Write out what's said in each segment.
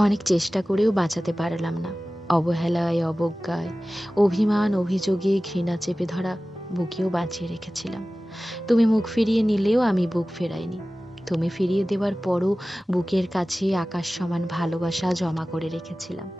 অনেক চেষ্টা করেও বাঁচাতে পারলাম না। অবহেলায়, অবজ্ঞায়, অভিমান, অভিযোগে ঘৃণা চেপে ধরা বুকেও বাঁচিয়ে রেখেছিলাম। তুমি মুখ ফিরিয়ে নিলেও আমি বুক ফেরাইনি। তুমি ফিরিয়ে দেওয়ার পরও বুকের কাছে আকাশ সমান ভালোবাসা জমা করে রেখেছিলাম।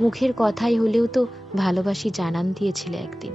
মুখের কথাই হলেও তো ভালোবাসি জানান দিয়েছিলে একদিন।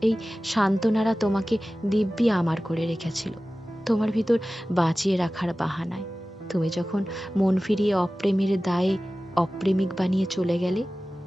এই সান্ত্বনারা তোমাকে দিব্যি আমার করে রেখেছিল। তোমার ভিতর বাঁচিয়ে রাখার বাহানায়। তুমি যখন মন ফিরিয়ে অপ্রেমের দায়ে অপ্রেমিক বানিয়ে চলে গেলে,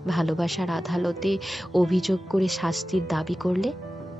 ভালোবাসার আদালতে অভিযোগ করে শাস্তির দাবি করলে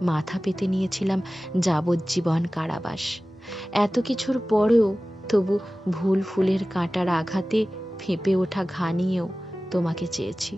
মাথা পেতে নিয়েছিলাম যাবজ্জীবন কারাবাস। এত কিছুর পরেও তবু ভুল ফুলের কাঁটার আঘাতে ফেঁপে ওঠা ঘা নিয়েও তোমাকে চেয়েছি।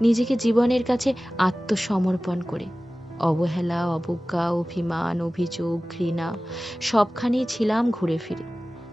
নিজেকে জীবনের কাছে আত্মসমর্পণ করে। অবহেলা, অবজ্ঞা, অভিমান, অভিযোগ, ঘৃণা, সবখানেই ছিলাম ঘুরে ফিরে।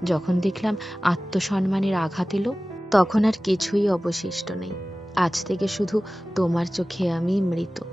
যখন দেখলাম আত্মসম্মানের আঘাত এলো তখন আর কিছুই অবশিষ্ট নেই। আজ থেকে শুধু তোমার চোখে আমি মৃত।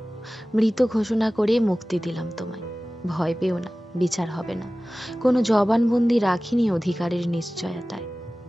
মৃত ঘোষণা করে মুক্তি দিলাম তোমায়। ভয় পেও না, বিচার হবে না। কোনো জবানবন্দি রাখিনি অধিকারের নিশ্চয়তায়।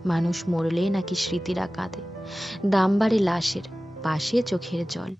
মানুষ মরলে নাকি স্মৃতিরা কাঁদে। দাম বাড়ে লাশের, পাশে চোখের জল।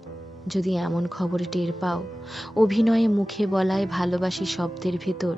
যদি এমন খবর টের পাও, অভিনয়ে মুখে বলায় ভালোবাসি শব্দের ভেতর,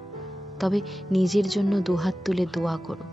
তবে নিজের জন্য দুহাত তুলে দোয়া করো।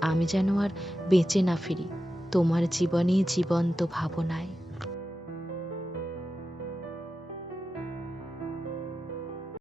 আমি যেন আর বেঁচে না ফিরি। তোমার জীবনে জীবন্ত ভাবনায়।